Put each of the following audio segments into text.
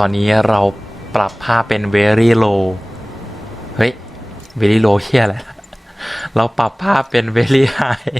ตอนนี้เราปรับภาพเป็น very low เฮ้ย very low เฮียอะไรเราปรับภาพเป็น very high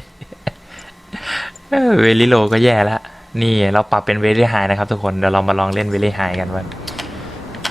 เออ very low ก็แย่แล้วนี่เราปรับเป็น very high นะครับทุกคนเดี๋ยวเรามาลองเล่น very high กันว่า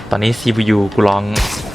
ตอนนี้ CPU กูร้อง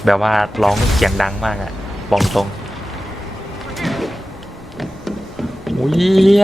แบบว่าร้องเสียงดังมากอะบอกตรงอุ้ย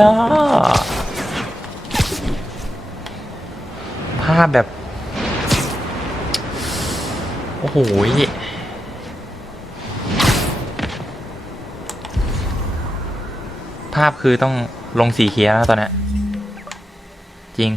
ภาพแบบ โอ้โหยภาพคือต้องลงสีเขียวนะตอนเนี้ยจริง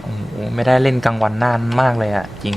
โอ้โห ไม่ได้เล่นกลางวันนานมากเลยอะจริง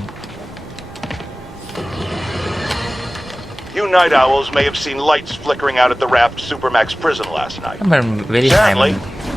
You night owls may have seen lights flickering out at the Raft Supermax prison last night. มันเวลี่ไฮมัน Apparently,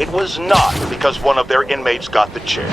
it was not because one of their inmates got the chair.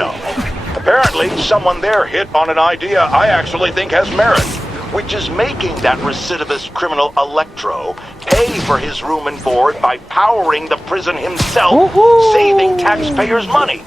No. Apparently, someone there hit on an idea I actually think has merit, which is making that recidivist criminal Electro pay for his room and board by powering the prison himself, saving taxpayers' money.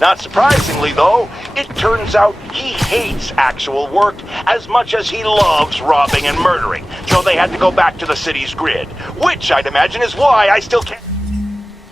Not surprisingly, though, it turns out he hates actual work as much as he loves robbing and murdering, so they had to go back to the city's grid, which I'd imagine is why I still can't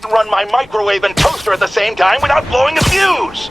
run my microwave and toaster at the same time without blowing a fuse.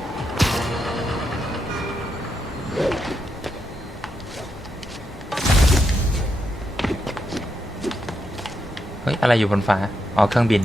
เฮ้ย อะไรอยู่บนฟ้า อ๋อ เครื่องบิน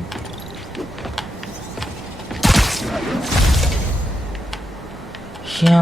เชี่ย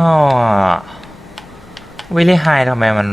วิลลี่ไฮทำไมมัน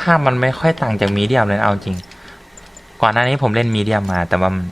ภาพมันไม่ค่อยต่างจากมีเดียมเลยเอาจริง ก่อนหน้านี้ผมเล่นมีเดียมมา แต่ว่ามัน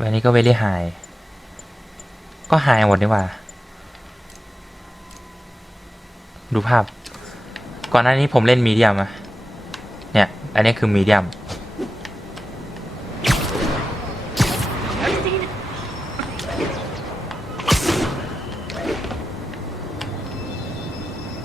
วันนี้ก็เวลี่ไฮก็ไฮหมดนี่ว่า ดูภาพ ก่อนหน้านี้ผมเล่นมีเดียมอะเนี่ย อันนี้คือมีเดียม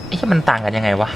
ไอ้ที่มันต่างกันยังไงวะ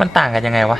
มันต่างกันยังไงวะ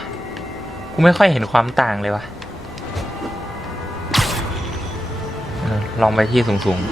กูไม่ค่อยเห็นความต่างเลยวะลองไปที่สูงๆ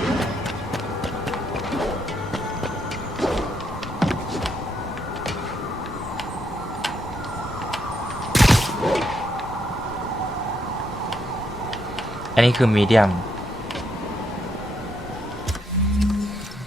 อันนี้คือมีเดียม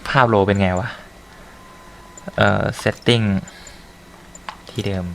ภาพโลเป็นไงวะ เอ่อ setting ที่เดิม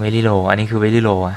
เวลิโลอันนี้คือเวลิโลอะ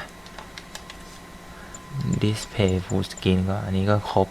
display full screen ก็อันนี้ก็ครบ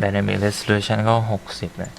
dynamic resolution ก็หกสิบเลย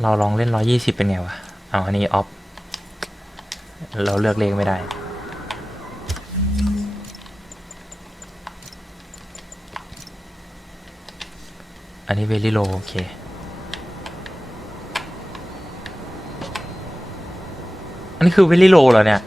เราลองเล่นร้อยี่สิบเป็นไงวะ เอาอันนี้ off เราเลือกเลขไม่ได้ อันนี้เวลิโลโอเค นนี้คือเวลิโลเหรอเนี่ย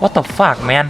What the fuck man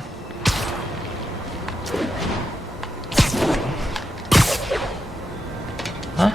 ฮะ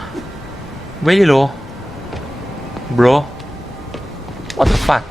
เวลิโล bro What the fuck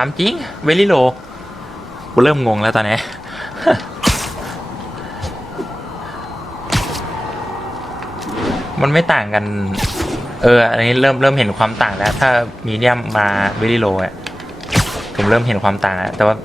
ามจริง เวลิโล กูเริ่มงงแล้วตอนนี้ มันไม่ต่างกัน เออ อันนี้เริ่มเริ่มเห็นความต่างแล้ว ถ้ามีเดียมมาเวลิโลอะ ผมเริ่มเห็นความต่างแล้วแต่ว่า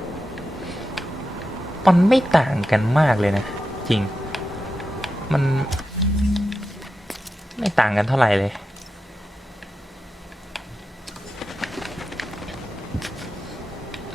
มันไม่ต่างกันมากเลยนะ จริง มัน ไม่ต่างกันเท่าไหร่เลย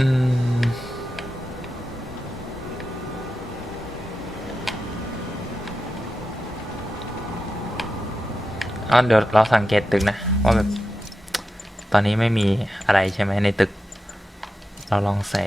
อืม อ๋อเดี๋ยวเราสังเกตตึกนะ ว่าแบบ ตอนนี้ไม่มีอะไรใช่ไหมในตึก เราลองใส่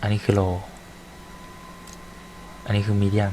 อันนี้คือโล อันนี้คือมีเดียม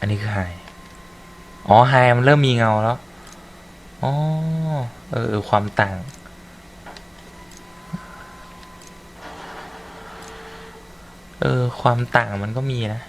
อันนี้คือไฮ อ๋อไฮมันเริ่มมีเงาแล้ว อ๋อ เออ ความต่าง เออ ความต่างมันก็มีนะ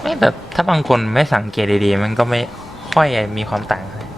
ไม่แต่ถ้าบางคนไม่สังเกตดีๆ มันก็ไม่ค่อยมีความต่างเลย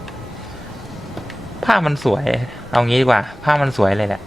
ภาพมันสวย เอางี้ดีกว่า ภาพมันสวยเลยแหละ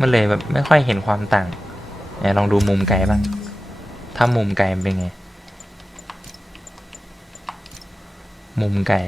มันเลยแบบไม่ค่อยเห็นความต่างเนี่ยลองดูมุมไกลบ้าง ถ้ามุมไกลเป็นไง มุมไก่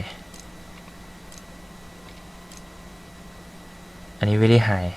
อันนี้ very high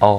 โอ้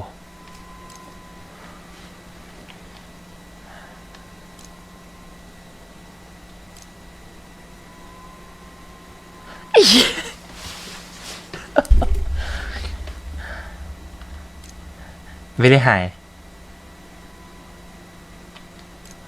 very high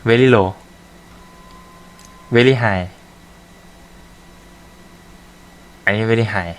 very low very high อันนี้ very high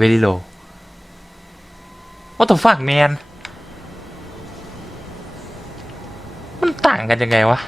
very low what the fuck man มันต่างกันยังไงวะ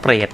เปรต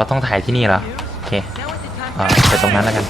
เราต้องถ่ายที่นี่เหรอ โอเคอไปตรงนั้นแล้วกัน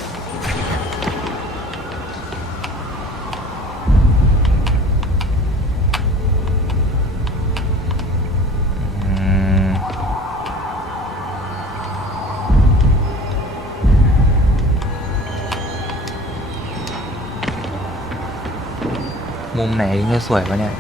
มุมไหนถึงจะสวยวะเนี่ย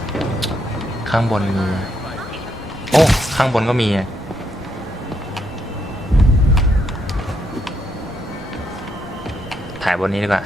ข้างบนมี โอ้ ข้างบนก็มีอะายบนนี้ดีกว่า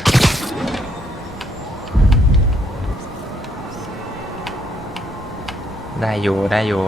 ได้อยู่ได้อยู่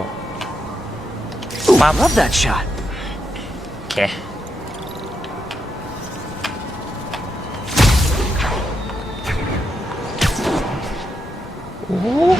ปั๊บ Love that shot. โอเคโอ้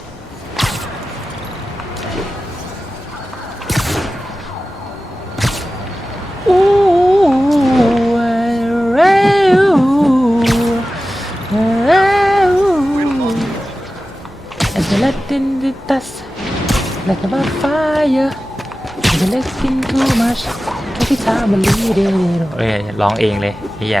too much every time I lead it เอ้ยร้องเองเลยเฮีย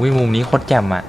วิมุมนี้โคตรแจ่มอะ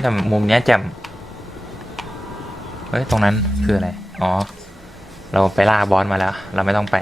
แต่มุมเนี้ยแจ่มเฮ้ย ตรงนั้นคืออะไร อ๋อ เราไปล่าบอสมาแล้ว เราไม่ต้องไป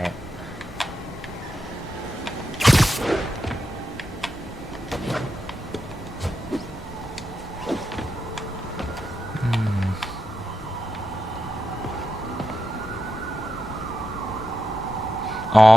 อ๋อ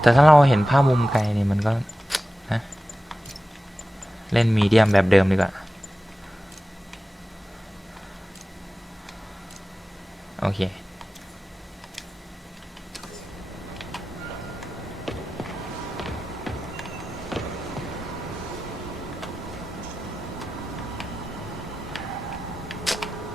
แต่ถ้าเราเห็นภาพมุมไกลเนี่ยมันก็นะเล่นมีเดียมแบบเดิมดีกว่า โอเค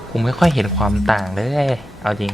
ผมไม่ค่อยเห็นความต่างเลย เอาจริง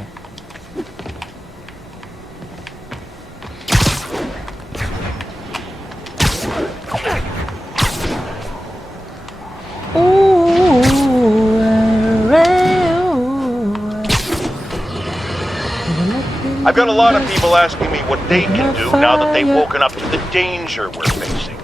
I've got a lot of people asking me what they can do now that they've woken up to the danger we're facing.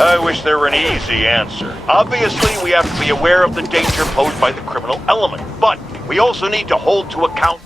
I wish there were an easy answer. Obviously, we have to be aware of the danger posed by the criminal element, but we also need to hold to account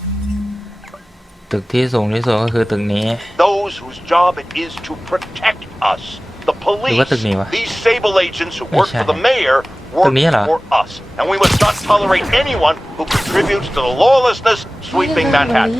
ตึกที่สูงที่สุดก็คือตึกนี้ those whose job it is to protect us. The police, Lugarตึกนี้วะ? these sable agents who work for the ไม่ใช่ mayor, work ตึกนี้เหรอ? for us. And we must not tolerate anyone who contributes to the lawlessness sweeping Manhattan.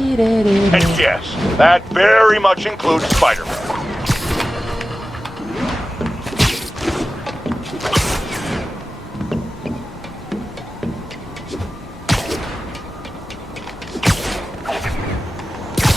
And yes, that very much includes Spider-Man.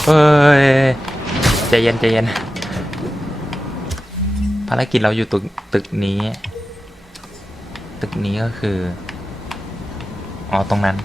เอ้ยใจเย็นใจเย็น ภารกิจเราอยู่ตึกตึกนี้ ตึกนี้ก็คืออ๋อตรงนั้น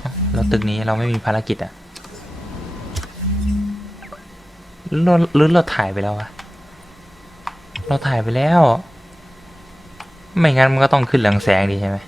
เอ้าแล้วตึกนี้เราไม่มีภารกิจอะหรือเราหรือเราถ่ายไปแล้วอะเราถ่ายไปแล้ว ไม่งั้นมันก็ต้องขึ้นเหลืองแสงดีใช่ไหม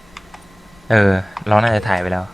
เออ เราน่าจะถ่ายไปแล้ว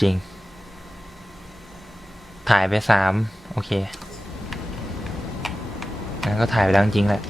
จริง ถ่ายไปสามโอเคงั้นก็ถ่ายไปแล้วจริงแหละ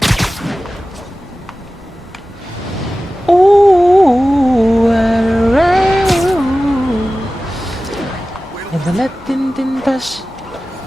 Never let in in touch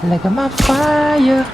like I'm on fire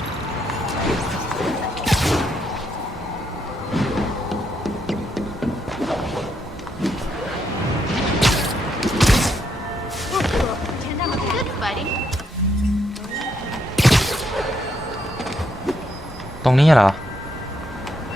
ตรงนี้เหรอ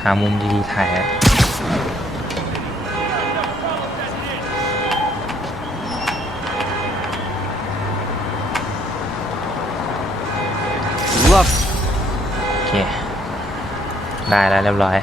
หามุมดีๆถ่าย ได้แล้วเรียบร้อย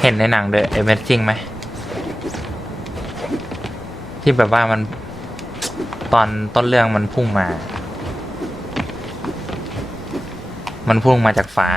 เห็นในหนังเดอะเอเมซิ่งไหม ที่แบบว่ามันตอนต้นเรื่องมันพุ่งมา มันพุ่งมาจากฟ้า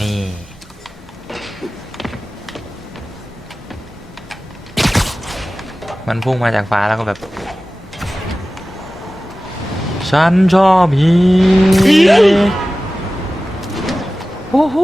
นี่ มันพุ่งมาจากฟ้าแล้วก็แบบ ฉันชอบฮีโอ้โห